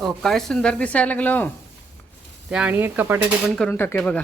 ओ काय सुंदर दिसायला लागलं ते आणि एक कपाटे ते पण करून टाकूया बघा.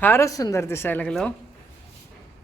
फारच सुंदर दिसायला लागलं हो.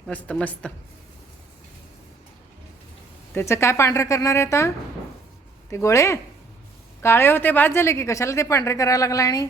मस्त मस्त. त्याचं काय पांढरं करणार आहे आता? ते गोळे? काळे होते बाद झाले की? कशाला ते पांढरे करायला लागला आणि?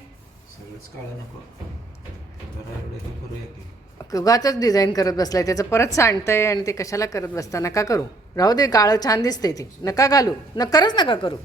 हे उगाच डिझाईन करत बसलाय. त्याचं परत सांडतंय आणि ते कशाला करत बसता? नका करू. राहू दे काळं छान दिसते ते. नका घालू. न खरंच नका करू.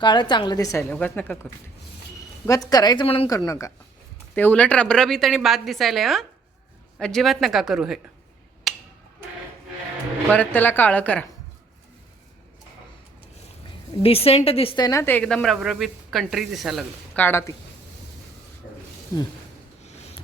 काळं चांगलं दिसायला उगाच नका करू. उगाच करायचं म्हणून करू नका. ते उलट रबरबीत आणि बाद दिसायला हां? अजिबात नका करू हे. परत त्याला काळं करा. डिसेंट दिसतंय ना ते एकदम रबरबीत कंट्री दिसायला लागलं काढा ती. हं.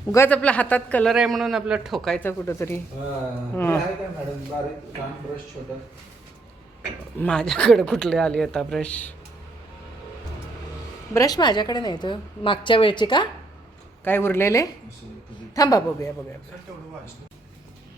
उगाच आपल्या हातात कलर आहे म्हणून आपलं ठोकायचं कुठंतरी. आहे का मॅडम बारीक लहान ब्रश छोटा? माझ्याकडे कुठले आली आता ब्रश? ब्रश माझ्याकडे नाही तो. मागच्या वेळचे का? काय उरलेले? थांबा बघूया बघूया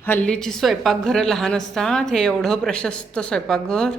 हल्लीची स्वयंपाकघरं लहान असतात. हे एवढं प्रशस्त स्वयंपाकघर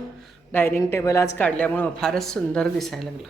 डायनिंग टेबल आज काढल्यामुळं फारच सुंदर दिसायला लागलं.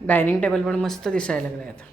डायनिंग टेबल पण मस्त दिसायला लागलं आता.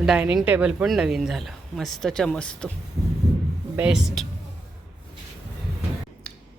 डायनिंग टेबल पण नवीन झालं. मस्तच्या मस्त. बेस्ट.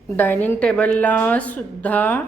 डायनिंग टेबलला सुद्धा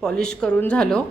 पॉलिश करून झालो.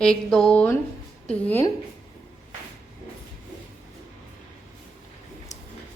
एक दोन तीन.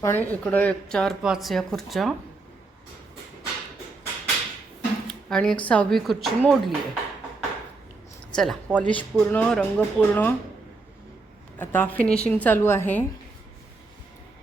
आणि इकडं एक चार पाच या खुर्च्या. आणि एक सहावी खुर्ची मोडली आहे. चला पॉलिश पूर्ण रंग पूर्ण. आता फिनिशिंग चालू आहे.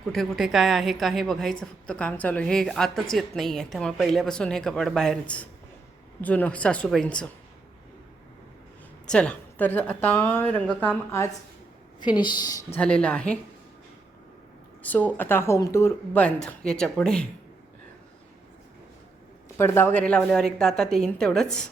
कुठे कुठे काय आहे का हे बघायचं फक्त काम चालू आहे. हे आतच येत नाही आहे त्यामुळे पहिल्यापासून हे कपाट बाहेरच. जुनं सासूबाईंचं. चला तर आता रंगकाम आज फिनिश झालेलं आहे. सो आता होम टूर बंद याच्यापुढे. पडदा वगैरे लावल्यावर एकदा आता ते येईन तेवढंच.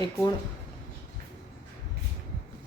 एकूण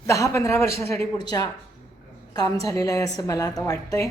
दहा पंधरा वर्षासाठी पुढच्या काम झालेलं आहे असं मला आता वाटतं आहे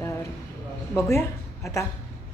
तर बघूया आता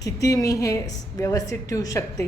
किती मी हे व्यवस्थित ठेवू शकते?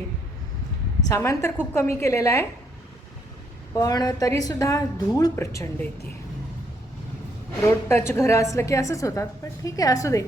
सामान तर खूप कमी केलेलं आहे पण तरीसुद्धा धूळ प्रचंड येते. रोड टच घरं असलं की असंच होतात पण ठीक आहे असू दे.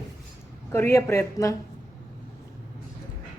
करूया प्रयत्न.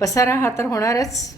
पसारा हा तर होणारच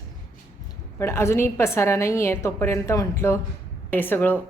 पण अजूनही पसारा नाही आहे तोपर्यंत म्हटलं हे सगळं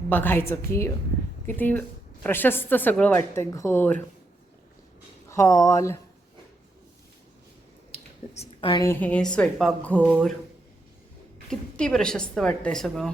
बघायचं की किती प्रशस्त सगळं वाटतं घर हॉल आणि हे स्वयंपाकघर किती प्रशस्त वाटतं आहे सगळं.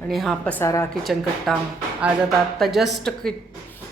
आणि हा पसारा किचन कट्टा. आज आता आत्ता जस्ट कि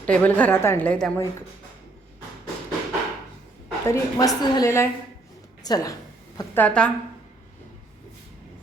टेबल घरात आणलं आहे त्यामुळे तरी मस्त झालेलं आहे. चला फक्त आता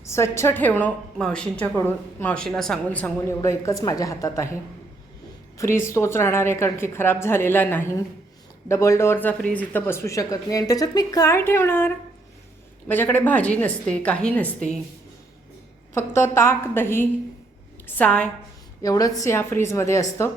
स्वच्छ ठेवणं मावशींच्याकडून मावशींना सांगून सांगून एवढं एकच माझ्या हातात आहे. फ्रीज तोच राहणार आहे कारण की खराब झालेला नाही. डबल डोअरचा फ्रीज इथं बसू शकत नाही. आणि त्याच्यात मी काय ठेवणार? माझ्याकडे भाजी नसते काही नसते. फक्त ताक दही साय एवढंच ह्या फ्रीजमध्ये असतं.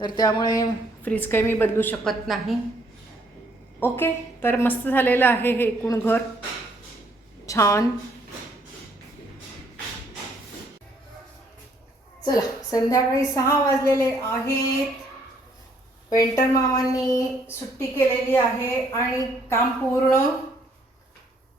तर त्यामुळे फ्रीज काही मी बदलू शकत नाही. ओके तर मस्त झालेलं आहे हे एकूण घर. छान. चला संध्याकाळी सहा वाजलेले आहेत. पेंटर मामांनी सुट्टी केलेली आहे आणि काम पूर्ण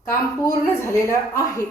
काम पूर्ण झालेलं आहे.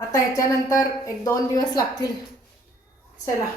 आता ह्याच्यानंतर एक दोन दिवस लागतील. चला.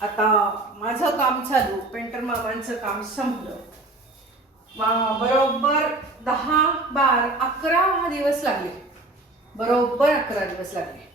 आता माझं काम चालू पेंटर मामांचं काम संपलं. बरोबर दहा बार अकरा दिवस लागले. बरोबर अकरा दिवस लागले.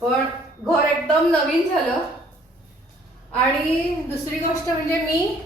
पण घर एकदम नवीन झालं. आणि दुसरी गोष्ट म्हणजे मी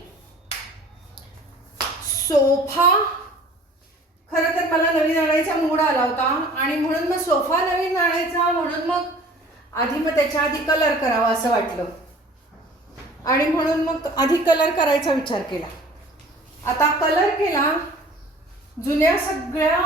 सोफा खरं तर मला नवीन आणायचा मूड आला होता आणि म्हणून मग सोफा नवीन आणायचा म्हणून मग आधी मग त्याच्या आधी कलर करावा असं वाटलं. आणि म्हणून मग आधी कलर करायचा विचार केला. आता कलर केला जुन्या सगळ्या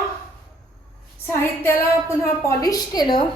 साहित्याला पुन्हा पॉलिश केलं.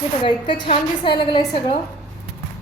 हे बघा इतकं छान दिसायला लागलं आहे सगळं.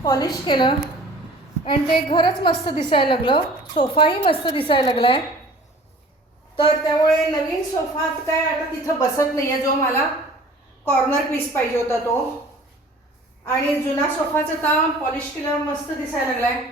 पॉलिश केलं. आणि ते घरच मस्त दिसायला लागलं. सोफाही मस्त दिसायला लागला आहे तर त्यामुळे नवीन सोफात काय आता तिथं बसत नाही आहे जो मला. कॉर्नर पीस पाहिजे होता तो. आणि जुना सोफाचं आता पॉलिश केलं मस्त दिसायला लागला आहे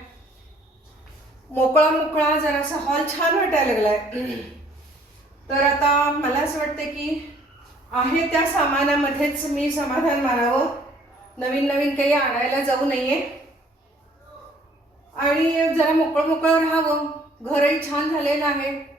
मोकळा मोकळा जरासा हॉल छान वाटायला आहे तर आता मला असं वाटतं की आहे त्या सामानामध्येच मी समाधान मानावं. नवीन नवीन काही आणायला जाऊ नये. आणि जरा मोकळं मोकळं राहावं. घरही छान झालेलं आहे.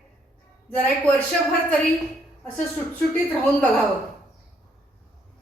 जरा एक वर्षभर तरी असं सुटसुटीत राहून बघावं.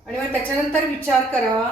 आणि मग त्याच्यानंतर विचार करावा.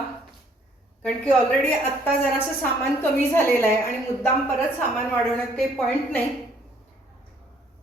कारण की ऑलरेडी आत्ता जरासं सामान कमी झालेलं आहे आणि मुद्दाम परत सामान वाढवण्यात काही पॉईंट नाही.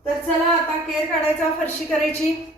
तर चला आता केअर काढायचा फरशी करायची.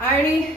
आणि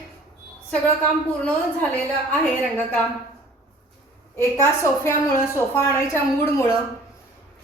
सगळं काम पूर्ण झालेलं आहे रंगकाम. एका सोफ्यामुळं सोफा आणायच्या मूडमुळं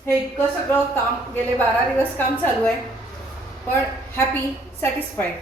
हे इतकं सगळं काम गेले बारा दिवस काम चालू आहे. पण हॅपी सॅटिस्फाईड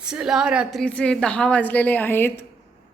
चला रात्रीचे दहा वाजलेले आहेत.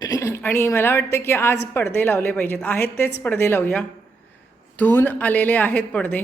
आणि मला वाटतं की आज पडदे लावले पाहिजेत. आहेत तेच पडदे लावूया. धुवून आलेले आहेत पडदे.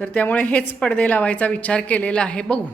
तर त्यामुळे हेच पडदे लावायचा विचार केलेला आहे. बघू.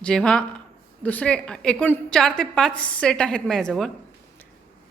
जेव्हा दुसरे एकूण चार ते पाच सेट आहेत माझ्याजवळ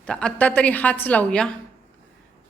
तर आत्ता तरी हाच लावूया.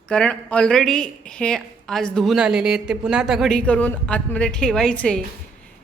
कारण ऑलरेडी हे आज धुवून आलेले आहेत ते पुन्हा आता घडी करून आतमध्ये ठेवायचे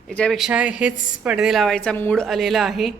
याच्यापेक्षा हेच पडदे लावायचा मूड आलेला आहे.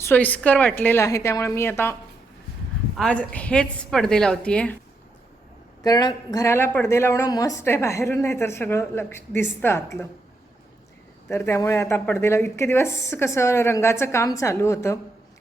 सोयीस्कर वाटलेलं आहे त्यामुळे मी आता आज हेच पडदे लावते आहे कारण घराला पडदे लावणं मस्त आहे बाहेरून नाही तर सगळं लक्ष दिसतं आतलं. तर त्यामुळे आता पडदेला इतके दिवस कसं रंगाचं काम चालू होतं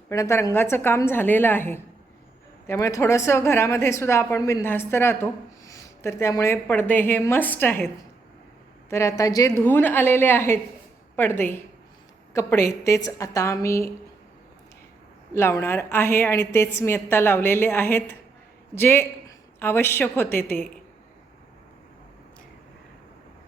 पण आता रंगाचं काम झालेलं आहे. त्यामुळे थोडंसं घरामध्ये सुद्धा आपण बिनधास्त राहतो तर त्यामुळे पडदे हे मस्ट आहेत. तर आता जे धुवून आलेले आहेत पडदे कपडे तेच आता मी लावणार आहे आणि तेच मी आत्ता लावलेले आहेत. जे आवश्यक होते ते.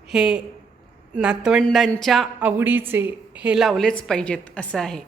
हे नातवंडांच्या आवडीचे हे लावलेच पाहिजेत असं आहे.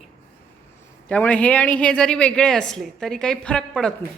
त्यामुळे हे आणि हे जरी वेगळे असले तरी काही फरक पडत नाही.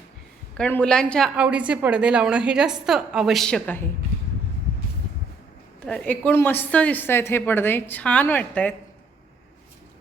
कारण मुलांच्या आवडीचे पडदे लावणं हे जास्त आवश्यक आहे. तर एकूण मस्त दिसत आहेत हे पडदे. छान वाटत आहेत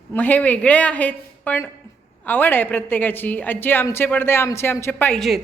मग हे वेगळे आहेत पण आवड आहे प्रत्येकाची. आजी आमचे पडदे आमचे आमचे पाहिजेत.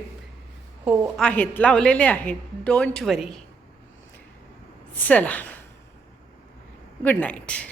हो आहेत. लावलेले आहेत. डोंट वरी चला. good night.